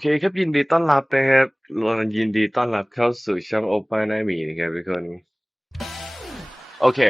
โอเคครับ ยินดีต้อนรับนะครับยินดีต้อนรับเข้าสู่ช่องโอป n น m มีนะครับทุกคน โอเค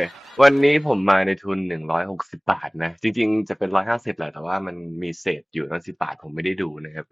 วันนี้ผมมาในทุนหนึ่งร้อยหกสิบาทนะ จริงๆ จะเป็นร้อยห้าสิบแหละ แต่ว่ามันมีเศษอยู่ตั้งสิบาทผมไม่ได้ดูนะครับ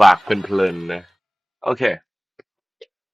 ฝากเพลินๆนะ โอเค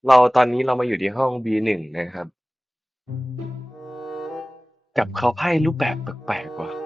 เราตอนนี้เรามาอยู่ที่ห้อง B1 นะครับ กับเขาไพ่รูปแบบแปลกๆว่ะ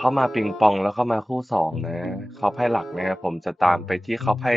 เขามาปิงปองแล้วเข้ามาคู่สองนะเขาไพ่หลักนะครับผมจะตามไปที่เขาไพ่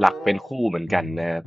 หลักเป็นคู่เหมือนกันนะครับ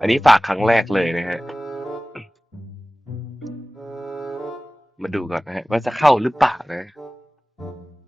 อันนี้ฝากครั้งแรกเลยนะฮะมาดูก่อนนะฮะว่าจะเข้าหรือเปล่านะ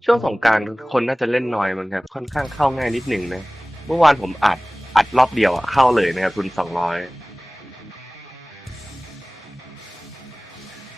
ช่วงสงการคนน่าจะเล่นน้อยมั้งครับ ค่อนข้างเข้าง่ายนิดหนึ่งนะ เมื่อวานผมอัดอัดรอบเดียวอะเข้าเลยนะครับทุนสองร้อย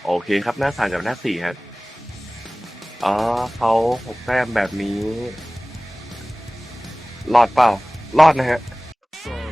โอเคครับ หน้าสามกับหน้าสี่ครับ อ๋อเขาหกแต้มแบบนี้รอดเปล่ารอดนะฮะ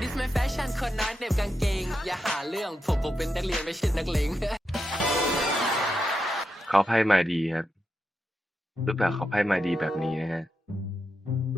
ดิสแมนแฟชั่นคนน้อยเหน็บกางเกง อย่าหาเรื่องผมผมเป็นนักเรียนไม่ใช่นักเลงเขาไพ่มาดีครับรูปแบบเขาไพ่มาดีแบบนี้นะฮะ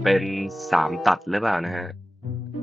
เป็นสามตัดหรือเปล่านะฮะ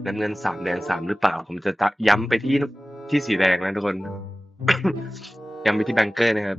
น้ำเงินสามแดงสามหรือเปล่า ผมจะตะย้ำไปที่ที่สีแดงนะทุกคน ย้ำไปที่แบงเกอร์นะครับ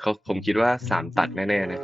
เขาผมคิดว่าสามตัดแน่ๆนะ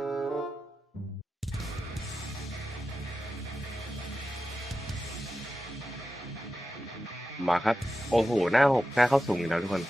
มาครับ โอ้โห หน้าหกหน้าเข้าสูงอีกแล้วทุกคน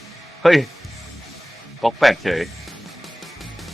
เฮ้ยบล็อกแปดเฉย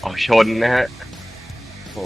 อ๋อชนนะฮะโอ้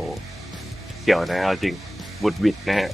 เกี่ยวนะเอาจริงบุดวิดนะฮะ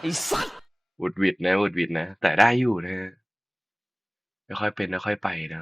ไอ้สัสบุดวิดนะบุดวิดนะ แต่ได้อยู่นะฮะไม่ค่อยเป็นไม่ค่อยไปนะ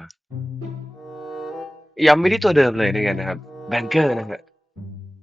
ย้ำไม่ที่ตัวเดิมเลยนะกันนะครับแบงเกอร์นะฮะ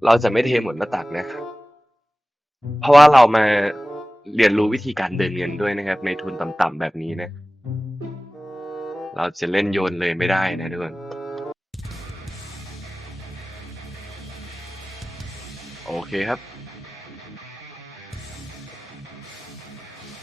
เราจะไม่เทหมดหน้าตักนะครับ เพราะว่าเรามาเรียนรู้วิธีการเดินเงินด้วยนะครับ ในทุนต่ำๆแบบนี้นะ เราจะเล่นโยนเลยไม่ได้นะทุกคนโอเคครับ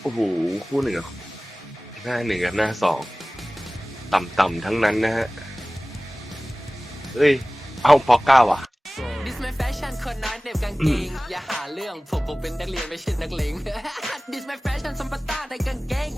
โอ้โหคู่หนึ่งหน้าหนึ่งกับหน้าสองต่ำๆทั้งนั้นนะฮะ เฮ้ย เอาพอเก้าอะดิสแมนแฟชั่นคนน้อยเหน็บกางเกงอย่าหาเรื่องผมผมเป็นนักเรียนไม่ใช่นักเลงดิสแมนแฟชั่นสัมปตาในกางเกง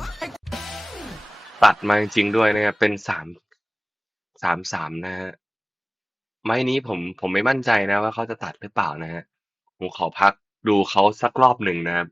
ตัดมาจริงๆด้วยนะครับเป็นสามสามสามนะฮะไม้นี้ผมผมไม่มั่นใจนะว่าเขาจะตัดหรือเปล่านะฮะผมขอพักดูเขาสักรอบหนึ่งนะครับ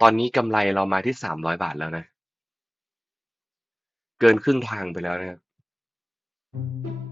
ตอนนี้กำไรเรามาที่สามร้อยบาทแล้วนะ เกินครึ่งทางไปแล้วนะครับข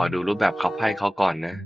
อดูรูปแบบเขาไพ่เขาก่อนนะ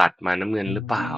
ตัดมาน้ำเงินหรือเปล่า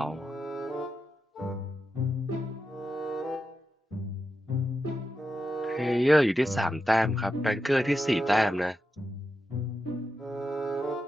เพลเยอร์อยู่ที่สามแต้มครับ แบงเกอร์ที่สี่แต้มนะ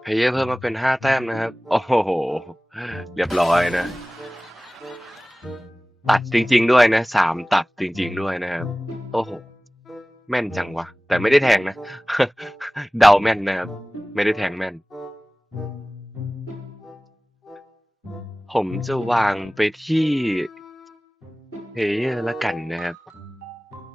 เพลเยอร์เพิ่มมาเป็นห้าแต้มนะครับ โอ้โห เรียบร้อยนะ ตัดจริง ๆ ด้วยนะสามตัดจริง ๆ ด้วยนะครับ โอ้โห แม่นจังวะ แต่ไม่ได้แทงนะ เดาแม่นนะครับ ไม่ได้แทงแม่น ผมจะวางไปที่เพลเยอร์ละกันนะครับ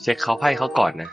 เช็คเขาไพ่เขาก่อนนะ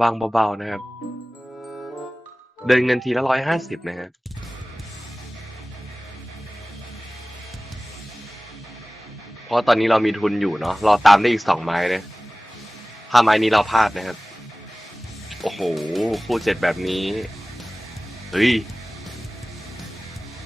วางเบาๆนะครับ เดินเงินทีละร้อยห้าสิบนะครับเพราะตอนนี้เรามีทุนอยู่เนาะเราตามได้อีกสองไม้นะ ถ้าไม้นี้เราพลาดนะครับ โอ้โหคู่เจ็ดแบบนี้ เฮ้ย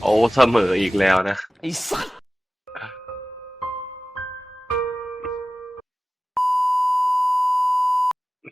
โอ้เสมออีกแล้วนะ ไอ้สัส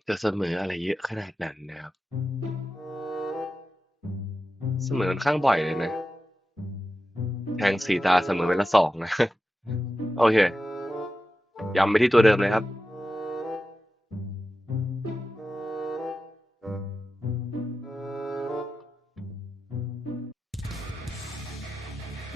จะเสมออะไรเยอะขนาดนั้นนะครับ เสมอค่อนข้างบ่อยเลยนะ แทงสีตาเสมอไปละสองนะ โอเคย้ำไปที่ตัวเดิมเลยครับ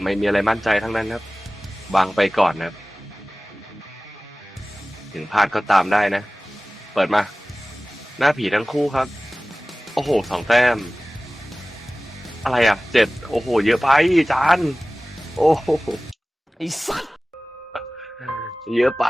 ไม่มีอะไรมั่นใจทั้งนั้นครับวางไปก่อนนะครับ ถึงพลาดก็ตามได้นะ เปิดมา หน้าผีทั้งคู่ครับ โอ้โหสองแต้ม อะไรอะเจ็ดโอ้โห เยอะไปจานโอ้โหไอ้สัสเยอะไป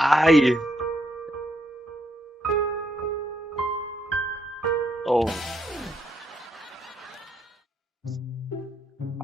โอ้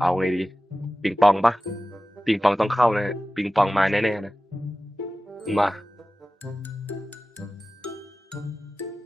เอาไงดี ปิงปองปะปิงปองต้องเข้านะปิงปองมาแน่ๆนะมา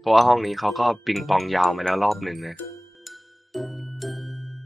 เพราะว่าห้องนี้เขาก็ปิงปองยาวมาแล้วรอบหนึ่งนะ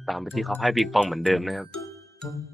ตามไปที่เขาให้ปิงปองเหมือนเดิมนะครับ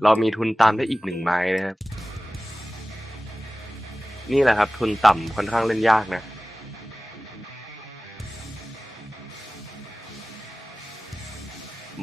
เรามีทุนตามได้อีกหนึ่งไม้นะครับ นี่แหละครับ ทุนต่ำค่อนข้างเล่นยากนะ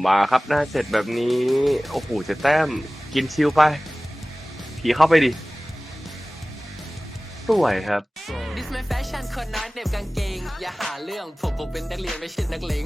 มาครับหน้าเสร็จแบบนี้ โอ้โหเจะแต้มกินชิวไป ผีเข้าไปดิ สวยครับ ดิสแมนแฟชั่นคนน้อยเหน็บกางเกง อย่าหาเรื่องผมผมเป็นนักเรียนไม่ใช่นักเลง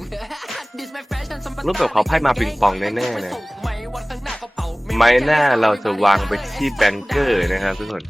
ดิสแมนแฟชั่นสัมปทานรูปแบบเขาไพ่มาปิงปองแน่ๆนะไม้วัดข้างหน้ากระเป๋าไม้หน้าเราจะวางไปที่แบงเกอร์นะครับทุกคน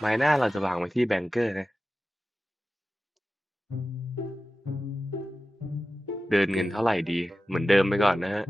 ไม้หน้าเราจะวางไว้ที่แบงเกอร์นะ เดินเงินเท่าไหร่ดี เหมือนเดิมไปก่อนนะฮะ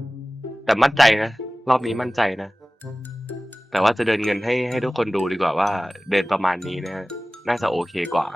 แต่มั่นใจนะ รอบนี้มั่นใจนะ แต่ว่าจะเดินเงินให้ให้ทุกคนดูดีกว่าว่าเดินประมาณนี้นะฮะ น่าจะโอเคกว่า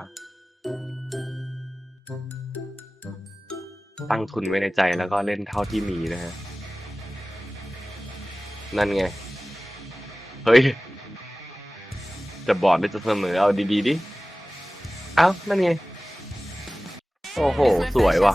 ตั้งทุนไว้ในใจแล้วก็เล่นเท่าที่มีนะฮะ นั่นไง เฮ้ย จะบอดหรือจะเสมอเอาดีๆดิ เอ้า นั่นไง โอ้โห สวยว่ะ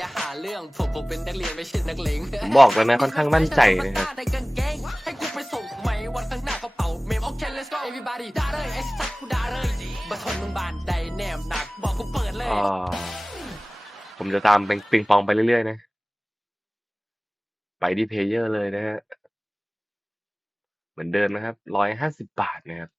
อยเหน็บกางเกงอย่าหาเรื่องผมผมเป็นนักเรียนไม่ใช่นักเลงผมบอกแล้วนะค่อนข้างมั่นใจนะครับได้กางเกงให้กูไปส่งไหมวัดข้างหน้ากระเป๋าเมมโอเค let's go everybody ด่าเลยไอ้สัตว์กูด่าเลยบัทนมึงบานใดแนมหนักบอกกูเปิดเลยอ่าผมจะตามเป็นปิงปองไปเรื่อยๆนะ ไปที่เพลเยอร์เลยนะฮะเหมือนเดิมนะครับร้อยห้าสิบบาทนะครับ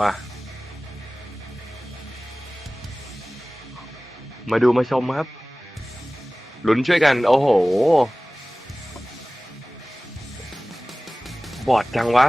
มา มาดูมาชมครับลุ้นช่วยกัน โอ้โห บอดจังวะ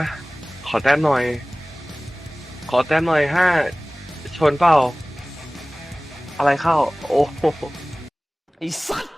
ขอแต้มหน่อย ขอแต้มหน่อยห้าชนเปล่า อะไรเข้า โอ้โหไอ้สัตว์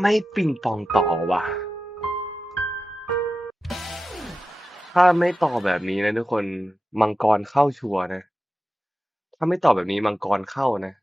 ไม่ปิงปองต่อว่ะ ถ้าไม่ต่อแบบนี้นะทุกคน มังกรเข้าชัวนะ ถ้าไม่ต่อแบบนี้มังกรเข้านะ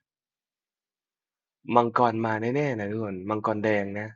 มังกรมาแน่ ๆ นะทุกคน มังกรแดงนะ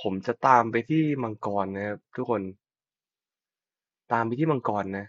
ผมจะตามไปที่มังกรนะครับทุกคน ตามไปที่มังกรนะ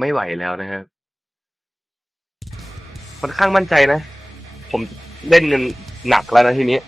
ไม่ไหวแล้วนะครับ ค่อนข้างมั่นใจนะ ผมเล่นเงินหนักแล้วนะทีนี้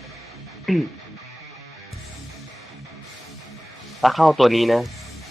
ถ้าเข้าตัวนี้นะ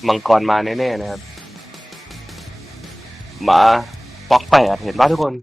มังกรมาแน่ ๆ นะครับ มา ปอกแปดเห็นป่ะทุกคน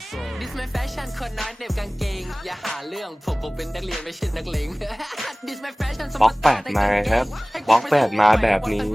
ดิสแมนแฟชั่นคนน้อยเหน็บกางเกง อย่าหาเรื่องผมผมเป็นนักเรียนไม่ใช่นักเลง ดิสแมนแฟชั่นบล็อกแปดมาครับบล็อกแปดมาแบบนี้เ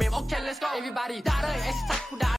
มมโอเค let's go everybody ด่าเลยไอ้สัตว์กูด่า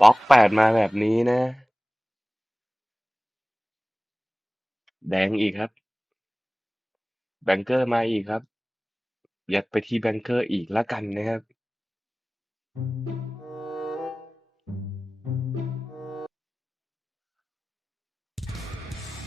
บล็อกแปดมาแบบนี้นะ แดงอีกครับ แบงเกอร์มาอีกครับ ยัดไปที่แบงเกอร์อีกแล้วกันนะครับ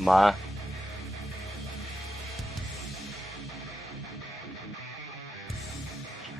มา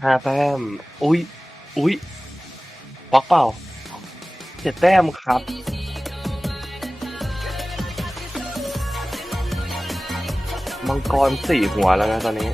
ห้าแต้ม อุ้ย อุ้ยบล็อกเปล่าเจ็ดแต้มครับ มังกรสี่หัวแล้วนะตอนนี้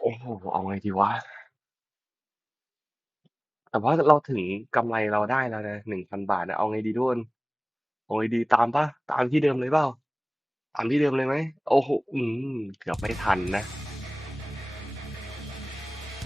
โอ้โหเอาไงดีวะ แต่ว่าเราถึงกำไรเราได้แล้วนะหนึ่งพันบาทนะเอาไงดีทุกคน เอาไงดี ตามปะตามที่เดิมเลยเปล่า ตามที่เดิมเลยไหม โอ้โห อืม เกือบไม่ทันนะ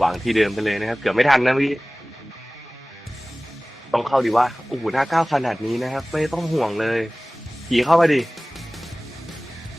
วางที่เดิมไปเลยนะครับ เกือบไม่ทันนะพี่ต้องเข้าดีว่าโอ้โหหน้าก้าวขนาดนี้นะครับ ไม่ต้องห่วงเลยขี่เข้ามาดิ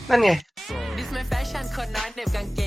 นั่นไง ดิสแมนแฟชั่นคนน้อยเหน็บกางเกง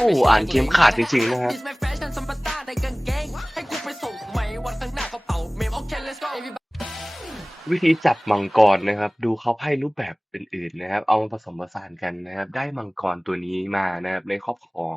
โอ้อ่านเกมขาดจริงๆนะฮะวิธีจับมังกรนะครับ ดูเขาไพ่รูปแบบเป็นอื่นนะครับ เอามาผสมผสานกันนะครับ ได้มังกรตัวนี้มานะครับ ในครอบครอง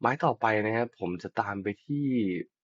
ไม้ต่อไปนะครับ ผมจะตามไปที่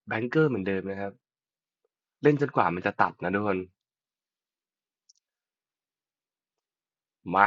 แบงเกอร์เหมือนเดิมนะครับ เล่นจนกว่ามันจะตัดนะทุกคนมา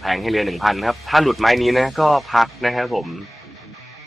แพงให้เรือหนึ่งพันครับ ถ้าหลุดไม้นี้นะ ก็พักนะครับผม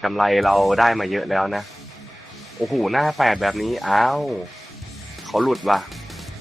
กำไรเราได้มาเยอะแล้วนะ โอ้โห หน้าแปดแบบนี้ อ้าว เขาหลุดว่ะ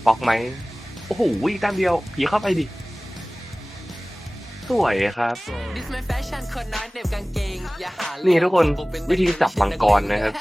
ป๊อกไหม โอ้โหอีกแต้มเดียว ผีเข้าไปดิ สวยครับ นี่ทุกคนวิธีจับมังกรนะครับ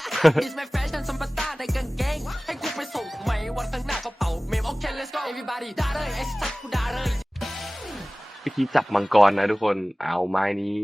วิธีจับมังกรนะทุกคน เอาไม้นี้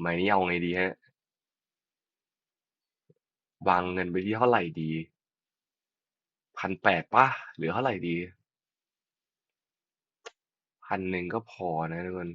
ไม้นี้เอาไงดีฮะ วางเงินไปที่เท่าไหร่ดี พันแปดป่ะ หรือเท่าไหร่ดี พันหนึ่งก็พอนะทุกคน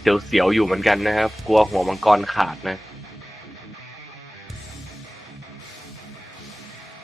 เสียวๆอยู่เหมือนกันนะครับ กลัวหัวมังกรขาดนะ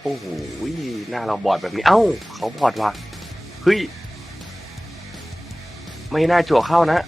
โอ้โหหน้าเราบอดแบบนี้ เอ้า เขาบอดว่ะ เฮ้ย ไม่น่าจั่วเข้านะ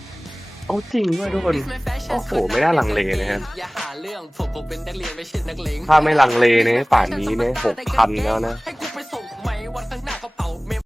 เอาจริงด้วยทุกคน This my fashion โอ้โห ไม่น่าลังเลนะครับอย่าหาเรื่องผมผมเป็นนักเรียนไม่ใช่นักเลงถ้าไม่ลังเลเนี่ยป่านนี้เนี่ยหกพันแล้วนะให้กูไปส่งไหมวันข้างหน้ากระเป๋าเมม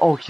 โอเค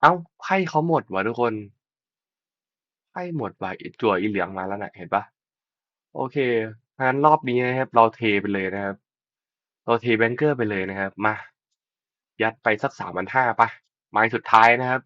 เอ้าไพ่เขาหมดว่ะทุกคนไพ่หมดว่ะไอ้จั่วอีเหลืองมาแล้วนะเห็นปะโอเคงั้นรอบนี้นะครับ เราเทไปเลยนะครับ เราเทแบงเกอร์ไปเลยนะครับ มา ยัดไปสักสามพันห้าปะไม้สุดท้ายนะครับ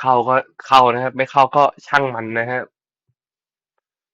เข้าก็เข้านะครับ ไม่เข้าก็ช่างมันนะครับ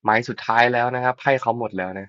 ไม้สุดท้ายแล้วนะครับไพ่เขาหมดแล้วนะ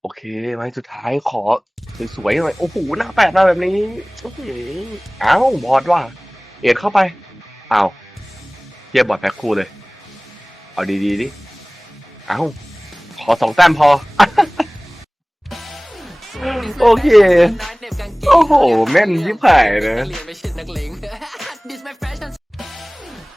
โอเค ไม้สุดท้ายขอสวยๆหน่อยโอ้โหหน้าแปดมาแบบนี้อื้อหืออ้าวบอดว่ะเอ็ดเข้าไปอ้าวเทียบบอดแพ็คคู่เลย เอาดีๆดิอ้าวขอสองแต้มพอ โอเค โอ้โห แม่นยิบหายนะเรียนไม่ใช่นักเลง This my fashion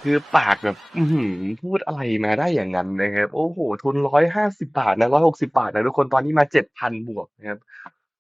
คือปากแบบอือหือพูดอะไรมาได้อย่างนั้นนะครับ โอ้โห ทุนร้อยห้าสิบาทนะร้อยหกสิบาทนะทุกคน ตอนนี้มาเจ็ดพันบวกนะครับ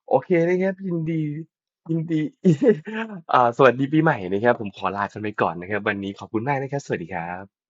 โอเคนะครับยินดียินดีอ่าสวัสดีปีใหม่นะครับ ผมขอลากันไปก่อนนะครับ วันนี้ขอบคุณมากนะครับ สวัสดีครับ